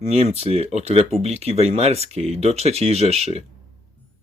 Niemcy od Republiki Weimarskiej do III Rzeszy.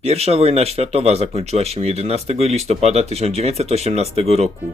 Pierwsza wojna światowa zakończyła się 11 listopada 1918 roku.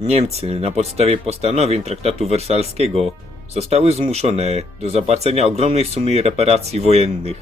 Niemcy na podstawie postanowień traktatu wersalskiego zostały zmuszone do zapłacenia ogromnej sumy reparacji wojennych.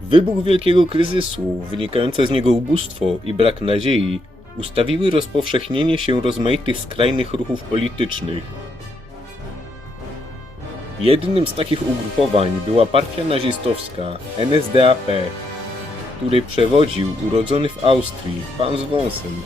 Wybuch wielkiego kryzysu, wynikające z niego ubóstwo i brak nadziei ustawiły rozpowszechnienie się rozmaitych skrajnych ruchów politycznych. Jednym z takich ugrupowań była partia nazistowska NSDAP, której przewodził urodzony w Austrii pan z wąsem.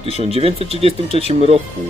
W 1933 roku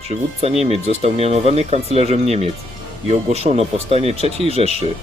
przywódca Niemiec został mianowany kanclerzem Niemiec i ogłoszono powstanie III Rzeszy.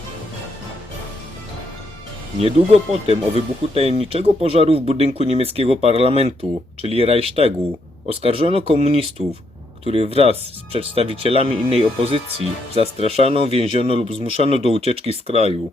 Niedługo potem o wybuchu tajemniczego pożaru w budynku niemieckiego parlamentu, czyli Reichstagu, oskarżono komunistów, których wraz z przedstawicielami innej opozycji zastraszano, więziono lub zmuszano do ucieczki z kraju.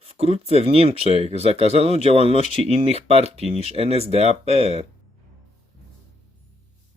Wkrótce w Niemczech zakazano działalności innych partii niż NSDAP.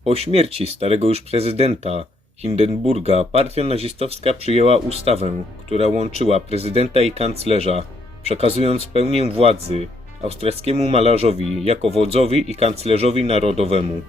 Po śmierci starego już prezydenta Hindenburga partia nazistowska przyjęła ustawę, która łączyła prezydenta i kanclerza, przekazując pełnię władzy austriackiemu malarzowi jako wodzowi i kanclerzowi narodowemu.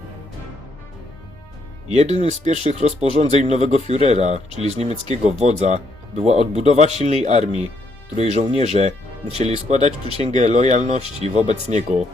Jednym z pierwszych rozporządzeń nowego Führera, czyli z niemieckiego wodza, była odbudowa silnej armii, której żołnierze musieli składać przysięgę lojalności wobec niego.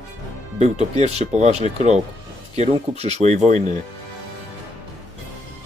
Był to pierwszy poważny krok w kierunku przyszłej wojny.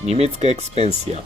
Niemiecka ekspansja.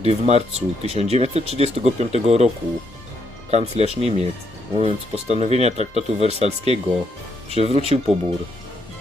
Gdy w marcu 1935 roku kanclerz Niemiec, mówiąc postanowienia traktatu wersalskiego, przywrócił pobór,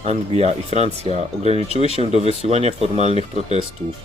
Anglia i Francja ograniczyły się do wysyłania formalnych protestów.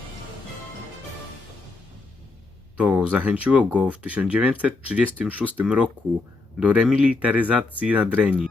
To zachęciło go w 1936 roku do remilitaryzacji Nadrenii,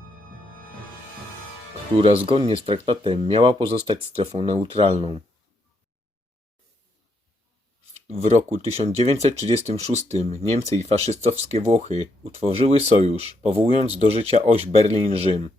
która zgodnie z traktatem miała pozostać strefą neutralną. W roku 1936 Niemcy i faszystowskie Włochy utworzyły sojusz, powołując do życia oś Berlin-Rzym.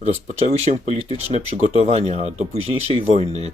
Rozpoczęły się polityczne przygotowania do późniejszej wojny.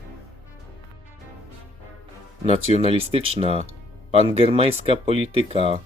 Nacjonalistyczna, pangermańska polityka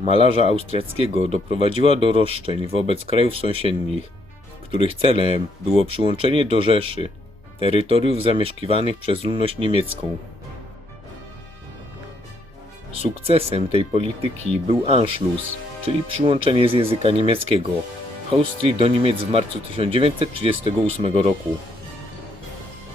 malarza austriackiego doprowadziła do roszczeń wobec krajów sąsiednich, których celem było przyłączenie do Rzeszy terytoriów zamieszkiwanych przez ludność niemiecką. Sukcesem tej polityki był Anschluss, czyli przyłączenie z języka niemieckiego Austrii do Niemiec w marcu 1938 roku.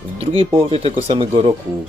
W drugiej połowie tego samego roku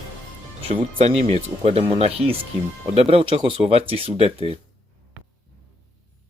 przywódca Niemiec układem monachijskim odebrał Czechosłowacji Sudety.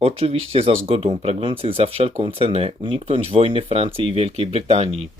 Oczywiście za zgodą pragnących za wszelką cenę uniknąć wojny Francji i Wielkiej Brytanii.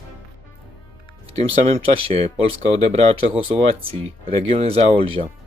W tym samym czasie Polska odebrała Czechosłowacji regiony Zaolzia.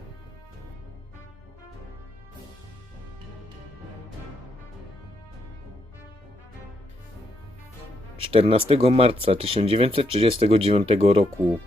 14 marca 1939 roku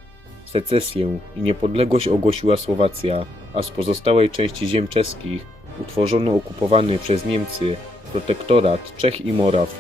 secesję i niepodległość ogłosiła Słowacja, a z pozostałej części ziem czeskich utworzono okupowany przez Niemcy protektorat Czech i Moraw.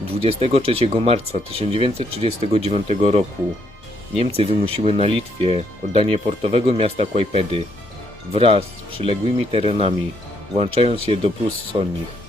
23 marca 1939 roku Niemcy wymusiły na Litwie oddanie portowego miasta Kłajpedy wraz z przyległymi terenami, włączając je do Prus Wschodnich.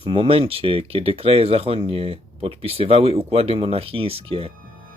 W momencie, kiedy kraje zachodnie podpisywały układy monachijskie,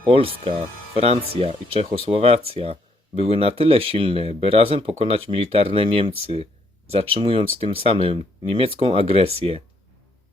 Polska, Francja i Czechosłowacja były na tyle silne, by razem pokonać militarne Niemcy, zatrzymując tym samym niemiecką agresję.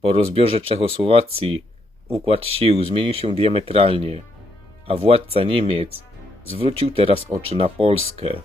Po rozbiorze Czechosłowacji układ sił zmienił się diametralnie, a władca Niemiec zwrócił teraz oczy na Polskę.